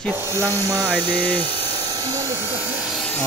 चिसलाङमा अहिले अ,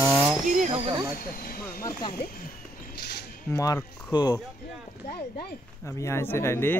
मार्खो। अब यहाँ चाहिँ अहिले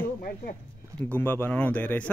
गुम्बा बनाउनु हुँदै रहेछ।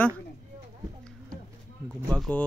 गुम्बाको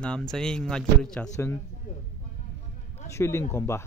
नाम चाहिँ ngajuर चासुन छुलिङ गुम्बा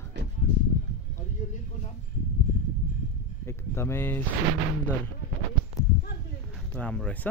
एकदमै सुन्दर। राम्रो रहेछ।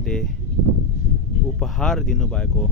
प्रकृतिले उपहार दिनुभएको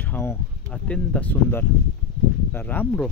ठाउँ अत्यन्त सुन्दर र राम्रो